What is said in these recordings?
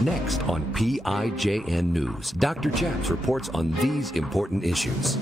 Next on PIJN News, Dr. Chaps reports on these important issues.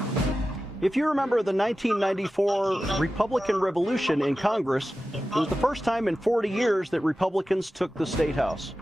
If you remember the 1994 Republican Revolution in Congress, it was the first time in 40 years that Republicans took the State House.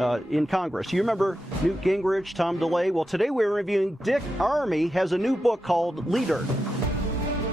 Uh, in Congress. You remember Newt Gingrich, Tom DeLay? Well, today we're reviewing Dick Armey has a new book called Leader.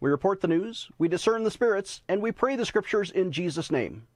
We report the news, we discern the spirits, and we pray the scriptures in Jesus' name.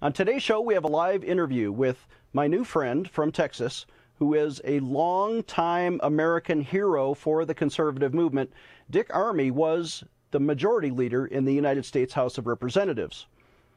On today's show, we have a live interview with my new friend from Texas, who is a long-time American hero for the conservative movement. Dick Armey was the majority leader in the United States House of Representatives.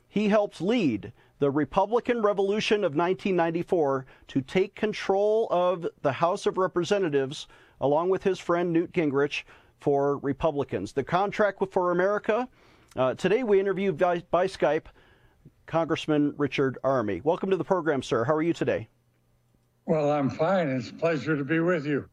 He helped lead the Republican Revolution of 1994 to take control of the House of Representatives, along with his friend Newt Gingrich, for Republicans. The contract for America. Uh, today we interview by, by Skype Congressman Richard Armey. Welcome to the program, sir. How are you today? Well, I'm fine. It's a pleasure to be with you.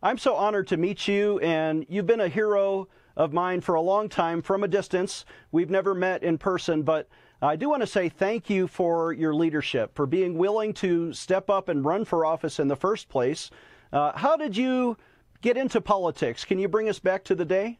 I'm so honored to meet you, and you've been a hero of mine for a long time from a distance. We've never met in person, but I do want to say thank you for your leadership, for being willing to step up and run for office in the first place. Uh, how did you get into politics? Can you bring us back to the day?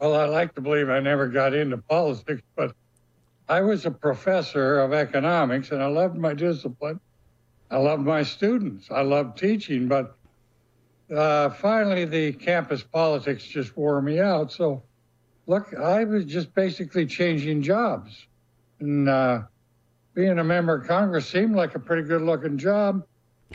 Well, I like to believe I never got into politics, but I was a professor of economics and I loved my discipline. I loved my students. I loved teaching, but uh, finally the campus politics just wore me out. So, look, I was just basically changing jobs. And uh, being a member of Congress seemed like a pretty good looking job,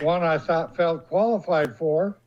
one I thought felt qualified for.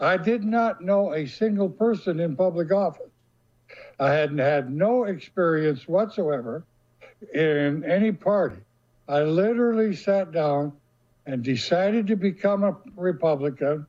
I did not know a single person in public office. I hadn't had no experience whatsoever in any party. I literally sat down and decided to become a Republican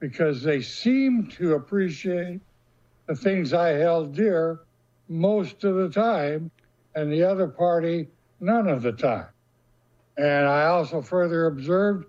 because they seemed to appreciate the things I held dear most of the time, and the other party none of the time. And I also further observed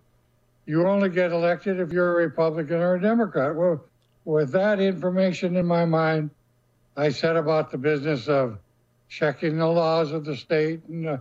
you only get elected if you're a Republican or a Democrat. Well, with that information in my mind, I set about the business of checking the laws of the state and uh,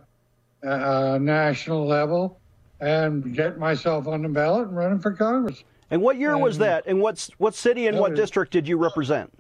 uh, national level and get myself on the ballot and running for Congress. And what year and was that? And what's what city and what was, district did you represent?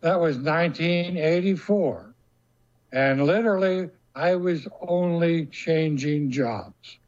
That was 1984. And literally, I was only changing jobs.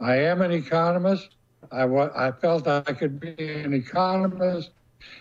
I am an economist. I, I felt I could be an economist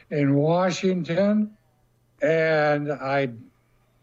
in Washington, and I,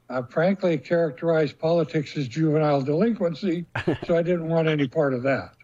I frankly characterized politics as juvenile delinquency, so I didn't want any part of that.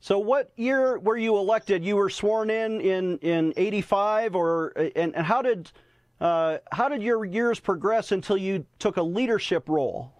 So, what year were you elected? You were sworn in in in '85, or and, and how did uh, how did your years progress until you took a leadership role?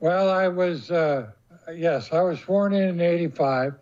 Well, I was uh, yes, I was sworn in in '85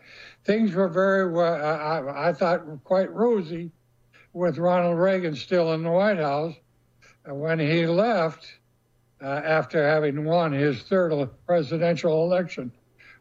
things were very well, I, I thought, quite rosy with Ronald Reagan still in the White House. When he left, uh, after having won his third presidential election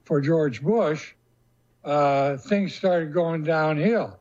for George Bush, uh, things started going downhill.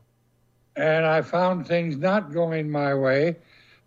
And I found things not going my way.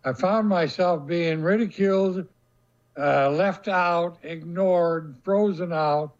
I found myself being ridiculed, uh, left out, ignored, frozen out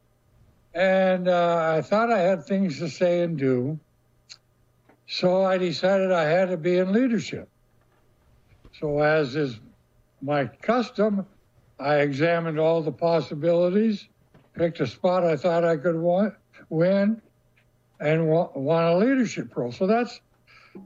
and uh, I thought I had things to say and do. So I decided I had to be in leadership. So, as is my custom, I examined all the possibilities, picked a spot I thought I could want, win, and won a leadership role. So that's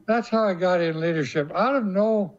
that's how I got in leadership out of no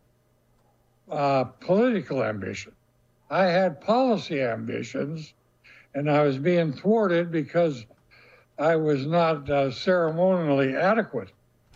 uh, political ambition. I had policy ambitions and I was being thwarted because I was not uh, ceremonially adequate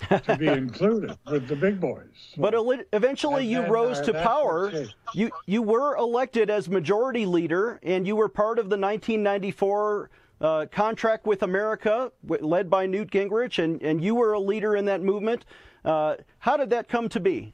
to be included with the big boys. So, but eventually, you rose to power. You you were elected as majority leader, and you were part of the 1994 uh, Contract with America, led by Newt Gingrich, and, and you were a leader in that movement. Uh, how did that come to be?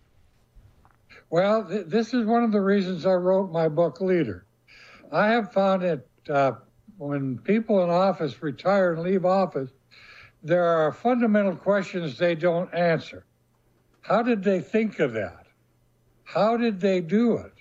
Well, th- this is one of the reasons I wrote my book, Leader. I have found that uh, when people in office retire and leave office, there are fundamental questions they don't answer. How did they think of that? How did they do it?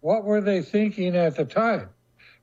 What were they thinking at the time?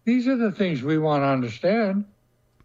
These are the things we want to understand.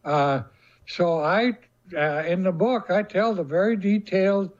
Uh, so I, uh, in the book, I tell the very detailed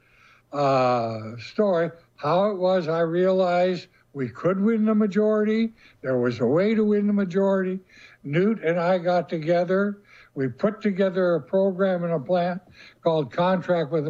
uh, story how it was I realized we could win the majority. There was a way to win the majority. Newt and I got together. We put together a program and a plan called Contract with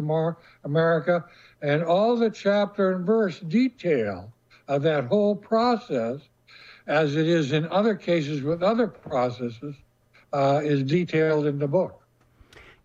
America, and all the chapter and verse detail of that whole process, as it is in other cases with other processes, uh, is detailed in the book.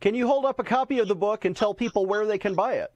Can you hold up a copy of the book and tell people where they can buy it?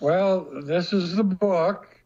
Well, this is the book.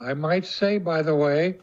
I might say, by the way,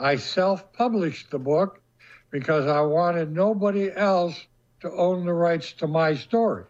I self published the book because I wanted nobody else to own the rights to my story.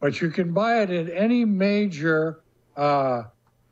But you can buy it at any major uh,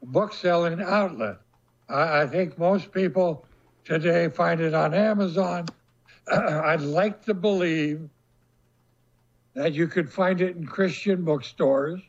book selling outlet. I, I, think most people today find it on Amazon. I'd like to believe that you could find it in Christian bookstores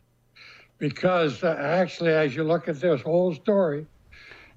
because uh, actually, as you look at this whole story,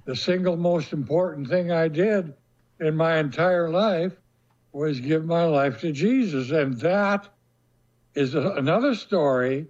the single most important thing I did in my entire life was give my life to Jesus. And that is a, another story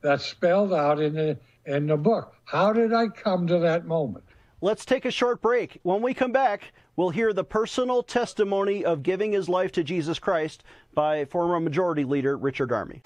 that's spelled out in the, in the book. How did I come to that moment? Let's take a short break. When we come back, we'll hear the personal testimony of giving his life to Jesus Christ by former Majority Leader Richard Armey.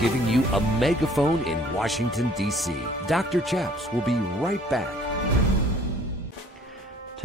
Giving you a megaphone in Washington, D.C. Dr. Chaps will be right back.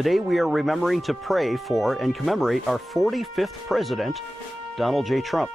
Today we are remembering to pray for and commemorate our 45th president, Donald J. Trump,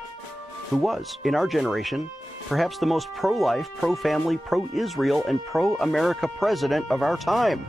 who was, in our generation, perhaps the most pro life, pro family, pro Israel, and pro America president of our time.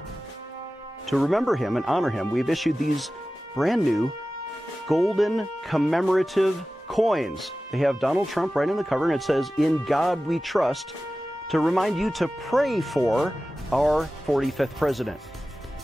To remember him and honor him, we've issued these brand new golden commemorative coins. They have Donald Trump right on the cover, and it says, In God We Trust, to remind you to pray for our 45th president.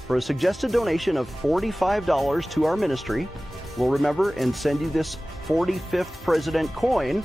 For a suggested donation of $45 to our ministry, we'll remember and send you this 45th President coin.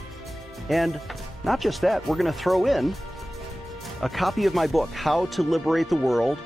And not just that, we're going to throw in a copy of my book, How to Liberate the World,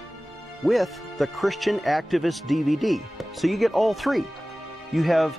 with the Christian Activist DVD. So you get all three. You have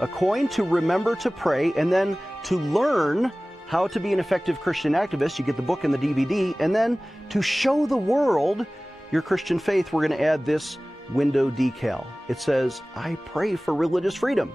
a coin to remember to pray, and then to learn how to be an effective Christian activist, you get the book and the DVD, and then to show the world your Christian faith, we're going to add this window decal. It says, I pray for religious freedom.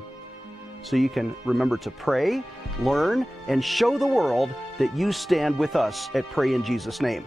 So you can remember to pray, learn, and show the world that you stand with us at Pray in Jesus' Name.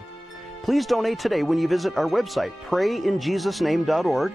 Please donate today when you visit our website, prayinjesusname.org.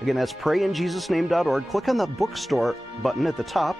Again, that's prayinjesusname.org. Click on the bookstore button at the top,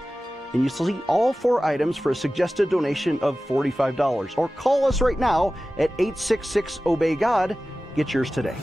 and you see all four items for a suggested donation of $45. Or call us right now at 866 Obey God Get yours today.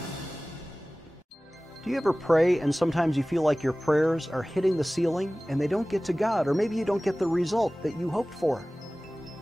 Do you ever pray and sometimes you feel like your prayers are hitting the ceiling and they don't get to God, or maybe you don't get the result that you hoped for?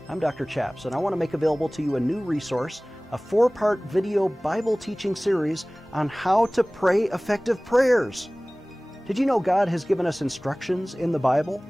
I'm Dr. Chaps, and I want to make available to you a new resource, a four part video Bible teaching series on how to pray effective prayers. Did you know God has given us instructions in the Bible?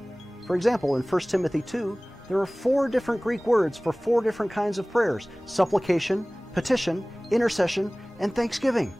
For example, in 1 Timothy 2, there are four different Greek words for four different kinds of prayers supplication, petition, intercession, and thanksgiving.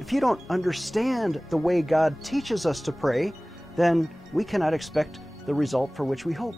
If you don't understand the way God teaches us to pray, then we cannot expect the result for which we hope.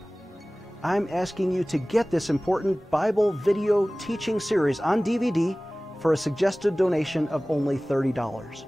I'm asking you to get this important Bible video teaching series on DVD for a suggested donation of only $30.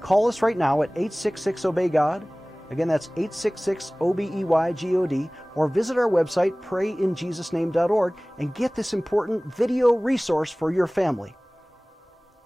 Call us right now at 866 Obey God. Again, that's 866 O B E Y G O D, or visit our website, prayinjesusname.org, and get this important video resource for your family.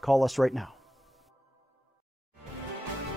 Call us right now.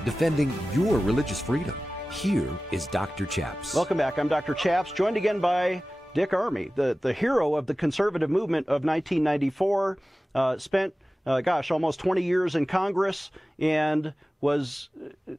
Defending your religious freedom. Here is Dr. Chaps. Welcome back. I'm Dr. Chaps, joined again by Dick Armey, the, the hero of the conservative movement of 1994. Uh, spent uh, gosh, almost 20 years in Congress and was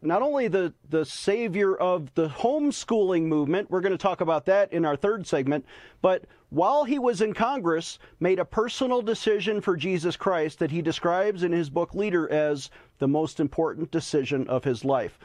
not only the, the savior of the homeschooling movement, we're going to talk about that in our third segment, but while he was in Congress, made a personal decision for Jesus Christ that he describes in his book Leader as the most important decision of his life.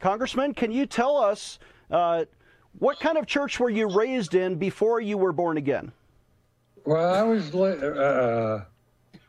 Congressman, can you tell us uh, what kind of church were you raised in before you were born again? Well, I was uh,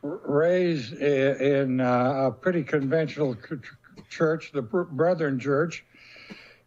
raised in uh, a pretty conventional church, the Brethren Church,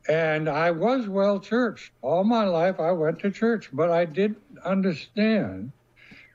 and I was well churched. All my life I went to church, but I didn't understand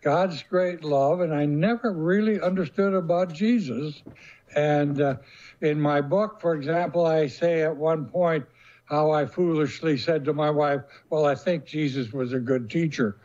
God's great love, and I never really understood about Jesus. And uh, in my book, for example, I say at one point how I foolishly said to my wife, Well, I think Jesus was a good teacher.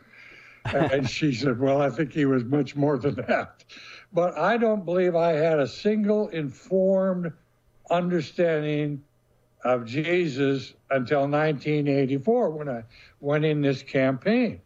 and she said, Well, I think he was much more than that. But I don't believe I had a single informed understanding of Jesus until 1984 when I went in this campaign.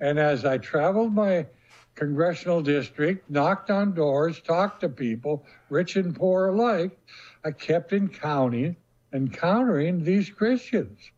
And as I traveled my congressional district, knocked on doors, talked to people, rich and poor alike, I kept encountering, encountering these Christians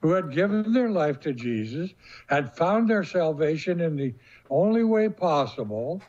who had given their life to Jesus, had found their salvation in the only way possible,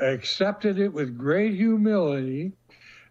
accepted it with great humility,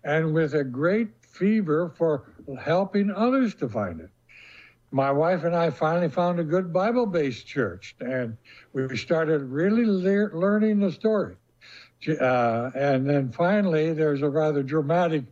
and with a great fever for helping others to find it. My wife and I finally found a good Bible based church, and we started really le- learning the story. Uh, and then finally, there's a rather dramatic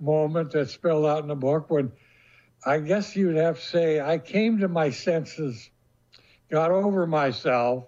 moment that's spelled out in the book when I guess you'd have to say I came to my senses, got over myself,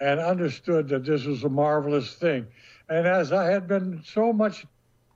and understood that this was a marvelous thing. And as I had been so much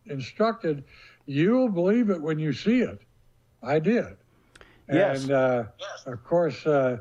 instructed, you'll believe it when you see it. I did. Yes. And uh, of course, uh,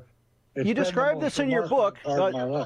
you describe this in your book. Uh,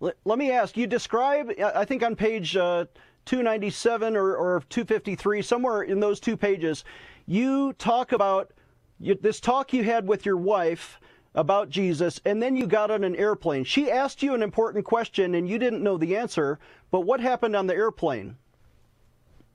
let, let, me ask you describe, I think on page uh, 297 or, or 253, somewhere in those two pages, you talk about you, this talk you had with your wife about Jesus, and then you got on an airplane. She asked you an important question, and you didn't know the answer, but what happened on the airplane?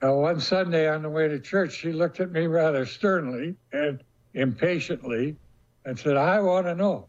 Uh, one Sunday on the way to church, she looked at me rather sternly and impatiently and said, I want to know,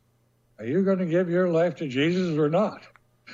are you going to give your life to Jesus or not?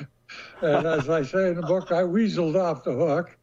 and as I say in the book, I weaseled off the hook.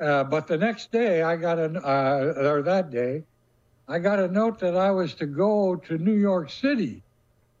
Uh, but the next day, I got an, uh, or that day, I got a note that I was to go to New York City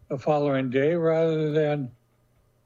the following day rather than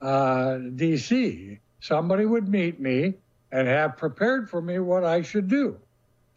uh, D.C. Somebody would meet me and have prepared for me what I should do.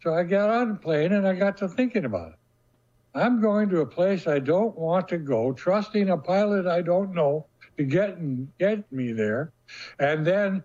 So I got on the plane and I got to thinking about it. I'm going to a place I don't want to go, trusting a pilot I don't know to get get me there, and then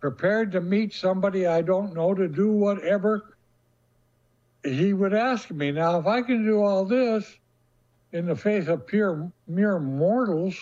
prepared to meet somebody I don't know to do whatever he would ask me. Now, if I can do all this in the face of pure mere mortals,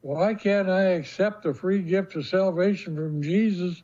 why can't I accept the free gift of salvation from Jesus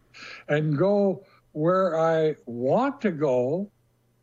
and go where I want to go,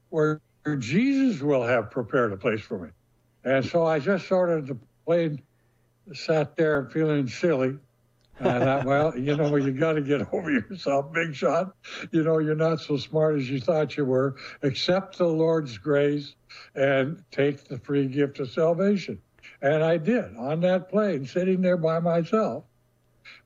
where Jesus will have prepared a place for me? And so I just sort of plane sat there feeling silly. And I thought, well, you know, you got to get over yourself, big shot. You know, you're not so smart as you thought you were. Accept the Lord's grace and take the free gift of salvation. And I did on that plane, sitting there by myself.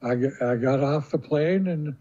I, I got off the plane and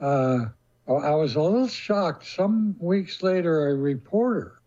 uh, I was a little shocked. Some weeks later, a reporter,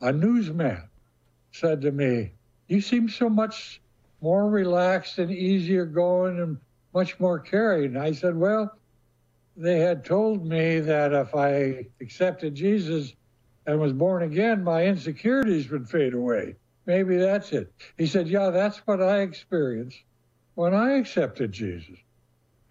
a newsman, said to me, You seem so much more relaxed and easier going and much more caring. I said, Well, they had told me that if I accepted Jesus and was born again, my insecurities would fade away. Maybe that's it. He said, Yeah, that's what I experienced when I accepted Jesus.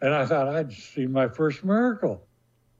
And I thought I'd seen my first miracle.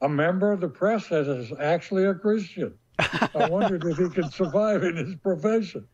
A member of the press that is actually a Christian. I wondered if he could survive in his profession.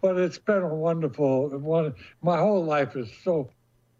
But it's been a wonderful one. My whole life is so,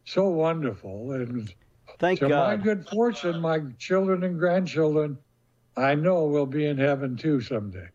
so wonderful. And Thank to God. my good fortune, my children and grandchildren, I know will be in heaven too someday.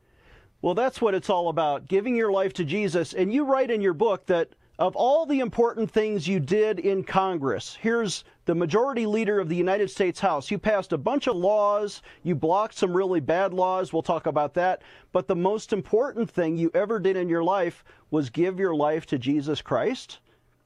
Well, that's what it's all about giving your life to Jesus. And you write in your book that of all the important things you did in Congress, here's the majority leader of the United States House. You passed a bunch of laws, you blocked some really bad laws, we'll talk about that. But the most important thing you ever did in your life was give your life to Jesus Christ.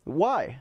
Why?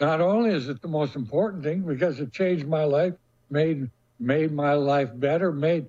Not only is it the most important thing because it changed my life, made made my life better, made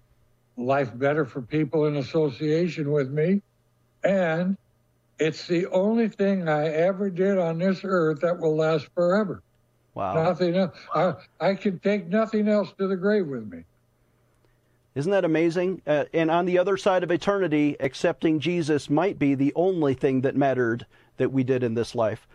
life better for people in association with me, and it's the only thing I ever did on this earth that will last forever. Wow. Nothing else. I, I can take nothing else to the grave with me. Isn't that amazing? Uh, and on the other side of eternity, accepting Jesus might be the only thing that mattered that we did in this life.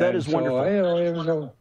That and is so, wonderful. You know, it was a,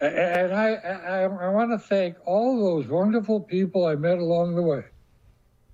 and I, I, I want to thank all those wonderful people I met along the way,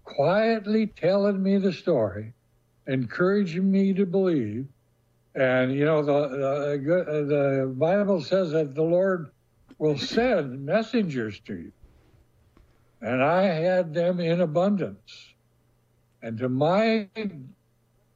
quietly telling me the story, encouraging me to believe. And you know, the the, the Bible says that the Lord will send messengers to you, and I had them in abundance. And to my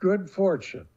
good fortune,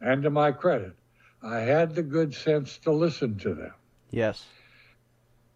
and to my credit, I had the good sense to listen to them. Yes.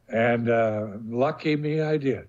And uh, lucky me, I did.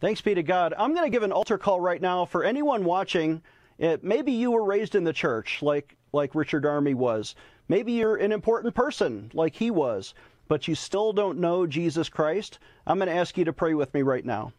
Thanks be to God. I'm going to give an altar call right now for anyone watching. It, maybe you were raised in the church like like Richard Armey was. Maybe you're an important person like he was, but you still don't know Jesus Christ. I'm going to ask you to pray with me right now.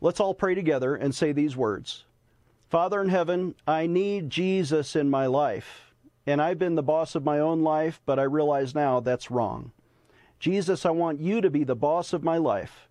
Let's all pray together and say these words. Father in heaven, I need Jesus in my life. And I've been the boss of my own life, but I realize now that's wrong. Jesus, I want you to be the boss of my life.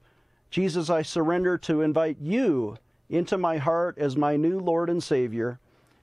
Jesus, I surrender to invite you into my heart as my new Lord and Savior.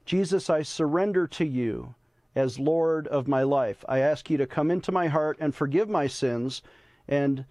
Jesus, I surrender to you as Lord of my life. I ask you to come into my heart and forgive my sins. And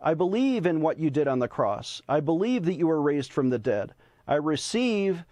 I believe in what you did on the cross. I believe that you were raised from the dead. I receive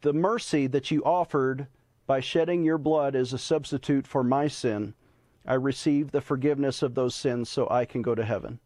the mercy that you offered by shedding your blood as a substitute for my sin. I receive the forgiveness of those sins so I can go to heaven.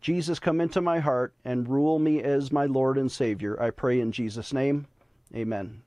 Jesus, come into my heart and rule me as my Lord and Savior. I pray in Jesus' name. Amen.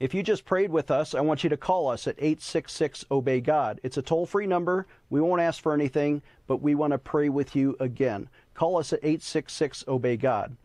If you just prayed with us, I want you to call us at 866 Obey God. It's a toll free number. We won't ask for anything, but we want to pray with you again. Call us at 866 Obey God.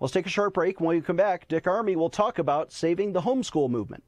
Let's take a short break. When we come back, Dick Armey will talk about saving the homeschool movement.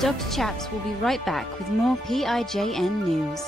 Dr. Chaps will be right back with more PIJN news.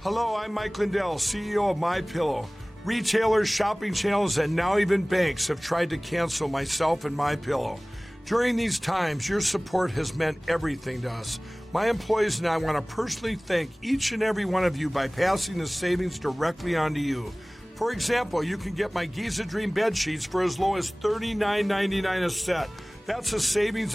Hello, I'm Mike Lindell, CEO of My Pillow. Retailers, shopping channels, and now even banks have tried to cancel myself and My Pillow. During these times, your support has meant everything to us. My employees and I want to personally thank each and every one of you by passing the savings directly on to you. For example, you can get my Giza Dream bed sheets for as low as $39.99 a set. That's a savings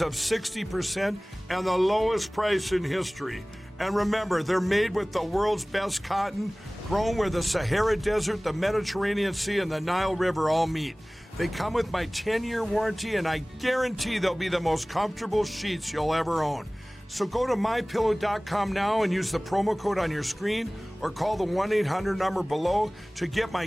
of 60% and the lowest price in history. And remember, they're made with the world's best cotton, grown where the Sahara Desert, the Mediterranean Sea, and the Nile River all meet. They come with my 10 year warranty, and I guarantee they'll be the most comfortable sheets you'll ever own. So go to mypillow.com now and use the promo code on your screen or call the 1 800 number below to get my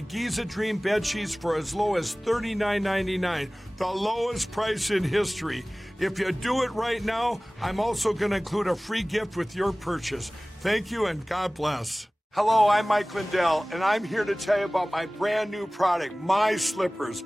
Giza Dream bed sheets for as low as $39.99, the lowest price in history. If you do it right now, I'm also going to include a free gift with your purchase. Thank you and God bless. Hello, I'm Mike Lindell, and I'm here to tell you about my brand new product, My Slippers.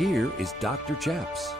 Here is Dr. Chaps.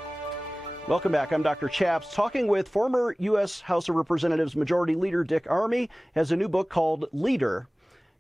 Welcome back. I'm Dr. Chaps, talking with former U.S. House of Representatives Majority Leader Dick Armey. Has a new book called Leader.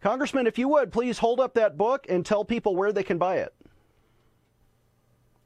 Congressman, if you would, please hold up that book and tell people where they can buy it.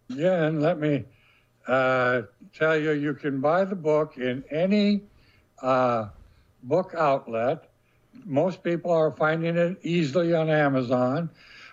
Yeah, and let me uh, tell you, you can buy the book in any uh, book outlet. Most people are finding it easily on Amazon,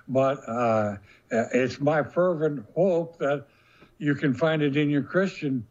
but uh, it's my fervent hope that you can find it in your Christian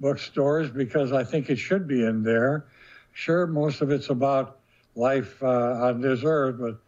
bookstores because I think it should be in there. Sure, most of it's about life uh, on this earth, but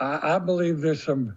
I, I, believe there's some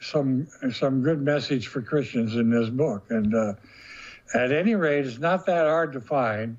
some some good message for Christians in this book. And uh, at any rate, it's not that hard to find,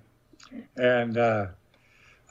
and uh,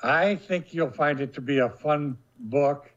I think you'll find it to be a fun book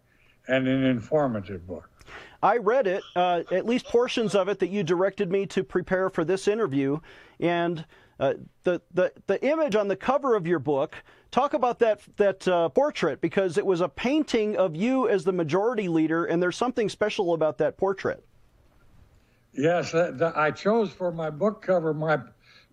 and an informative book. I read it, uh, at least portions of it that you directed me to prepare for this interview, and uh, the the the image on the cover of your book. Talk about that that uh, portrait because it was a painting of you as the majority leader, and there's something special about that portrait. Yes, I chose for my book cover my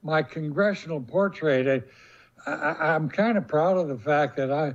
my congressional portrait. I, I, I'm kind of proud of the fact that I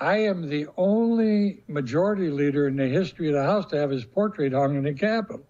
I am the only majority leader in the history of the House to have his portrait hung in the Capitol.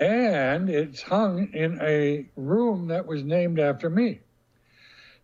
And it's hung in a room that was named after me.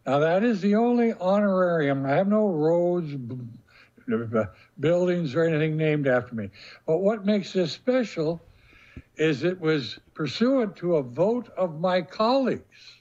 Now, that is the only honorarium. I have no roads, buildings, or anything named after me. But what makes this special is it was pursuant to a vote of my colleagues.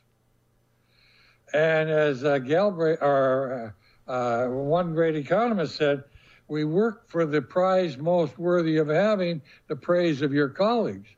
And as uh, Galbraith, or uh, uh, one great economist said, We work for the prize most worthy of having, the praise of your colleagues.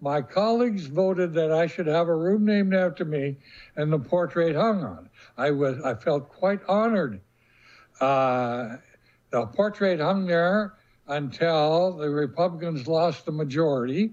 My colleagues voted that I should have a room named after me and the portrait hung on. I was I felt quite honored. Uh, the portrait hung there until the Republicans lost the majority.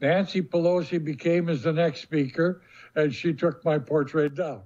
Nancy Pelosi became as the next speaker, and she took my portrait down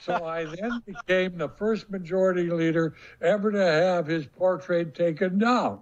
so I then became the first majority leader ever to have his portrait taken down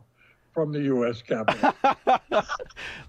from the U.S. Capitol.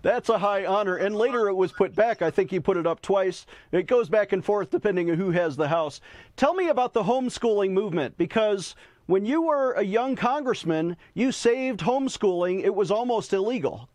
That's a high honor. And later it was put back. I think he put it up twice. It goes back and forth depending on who has the House. Tell me about the homeschooling movement because when you were a young congressman, you saved homeschooling. It was almost illegal.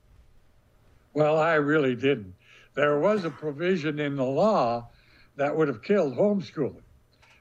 Well, I really didn't. There was a provision in the law that would have killed homeschooling.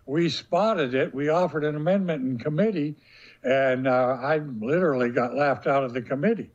We spotted it. We offered an amendment in committee, and uh, I literally got laughed out of the committee.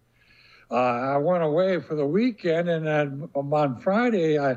Uh, I went away for the weekend, and then on Friday, I,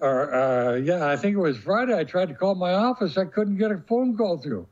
or uh, yeah, I think it was Friday. I tried to call my office. I couldn't get a phone call through,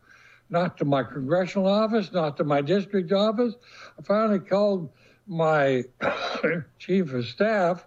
not to my congressional office, not to my district office. I finally called my chief of staff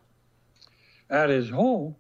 at his home,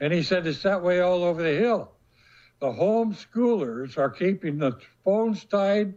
and he said it's that way all over the hill. The homeschoolers are keeping the phones tied,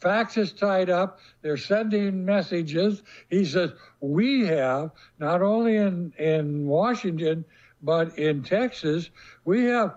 faxes tied up. They're sending messages. He says, we have, not only in, in Washington, but in Texas, we have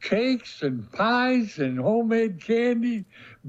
cakes and pies and homemade candy,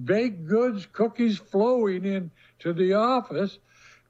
baked goods, cookies flowing into the office,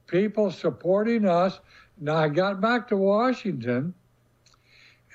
people supporting us. Now, I got back to Washington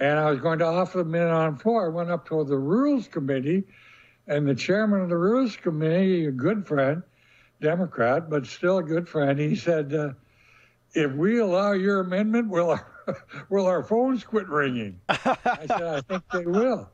and I was going to offer the in on floor. I went up to the Rules Committee, and the chairman of the Rules Committee, a good friend, Democrat, but still a good friend, he said, uh, if we allow your amendment, will our, will our phones quit ringing? I said, I think they will.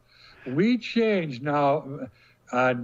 We changed now. Uh,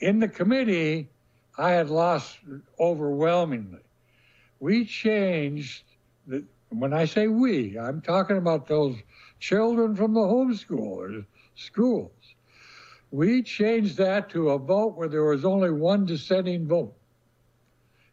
in the committee, I had lost overwhelmingly. We changed, when I say we, I'm talking about those children from the homeschoolers schools. We changed that to a vote where there was only one dissenting vote.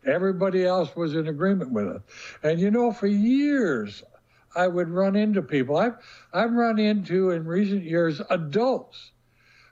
Everybody else was in agreement with it. And you know, for years, I would run into people. I've, I've run into in recent years adults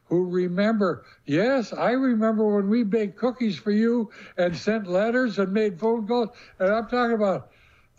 who remember, yes, I remember when we baked cookies for you and sent letters and made phone calls. And I'm talking about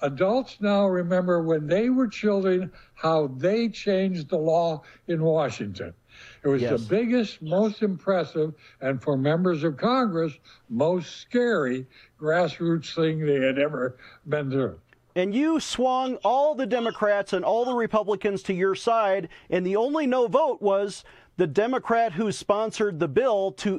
adults now remember when they were children how they changed the law in Washington. It was yes. the biggest, most impressive, and for members of Congress, most scary grassroots thing they had ever been through. and you swung all the Democrats and all the Republicans to your side, and the only no vote was the Democrat who sponsored the bill to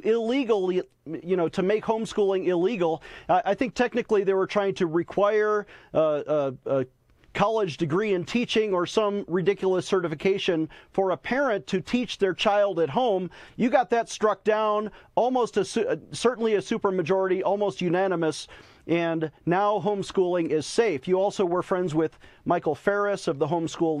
illegally, you know, to make homeschooling illegal. I think technically they were trying to require uh, uh, a college degree in teaching or some ridiculous certification for a parent to teach their child at home. You got that struck down, almost a, certainly a supermajority, almost unanimous and now homeschooling is safe. You also were friends with Michael Farris of the Homeschool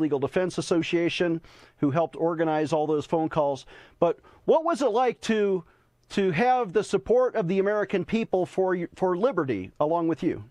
Legal Defense Association, who helped organize all those phone calls. But what was it like to to have the support of the American people for for liberty along with you?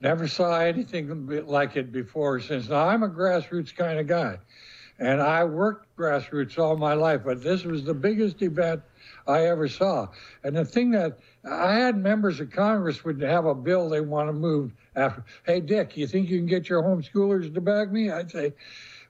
Never saw anything like it before. Since now I'm a grassroots kind of guy, and I worked grassroots all my life, but this was the biggest event I ever saw. And the thing that I had members of Congress would have a bill they want to move after. Hey, Dick, you think you can get your homeschoolers to back me? I'd say,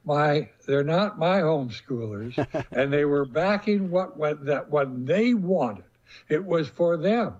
my they're not my homeschoolers, and they were backing what, what that what they wanted. It was for them.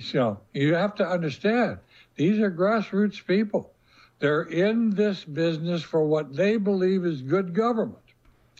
So you have to understand these are grassroots people. They're in this business for what they believe is good government.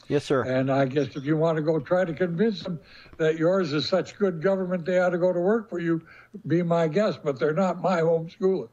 Yes, sir. And I guess if you want to go try to convince them that yours is such good government they ought to go to work for you, be my guest. But they're not my homeschoolers.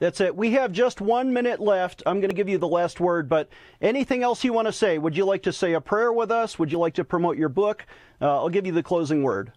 That's it. We have just one minute left. I'm going to give you the last word, but anything else you want to say? Would you like to say a prayer with us? Would you like to promote your book? Uh, I'll give you the closing word.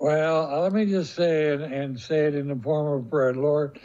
Well, let me just say and, and say it in the form of prayer. Lord,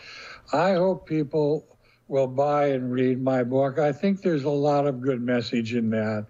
I hope people will buy and read my book. I think there's a lot of good message in that.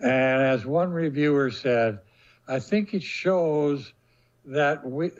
And as one reviewer said, I think it shows that we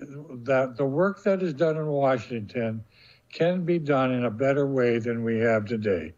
that the work that is done in Washington can be done in a better way than we have today.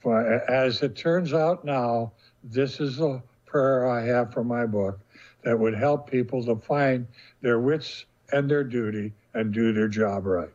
For as it turns out now, this is a prayer I have for my book that would help people to find their wits and their duty and do their job right.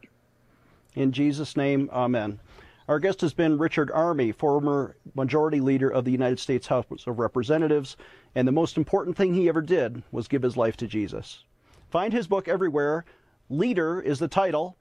In Jesus' name, amen. Our guest has been Richard Armey, former Majority Leader of the United States House of Representatives, and the most important thing he ever did was give his life to Jesus. Find his book everywhere. Leader is the title,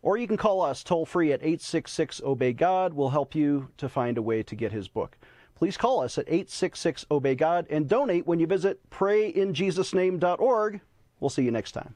or you can call us toll free at 866 Obey God. We'll help you to find a way to get his book. Please call us at 866 Obey God and donate when you visit prayinjesusname.org. We'll see you next time.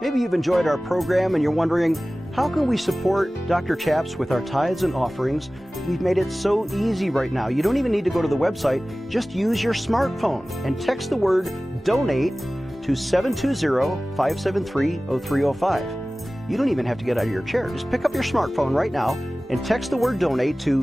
Maybe you've enjoyed our program and you're wondering, how can we support Dr. Chaps with our tithes and offerings? We've made it so easy right now. You don't even need to go to the website. Just use your smartphone and text the word donate to 720-573-0305. You don't even have to get out of your chair. Just pick up your smartphone right now and text the word donate to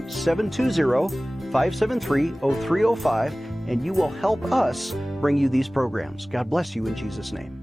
720-573-0305 and you will help us bring you these programs. God bless you in Jesus' name.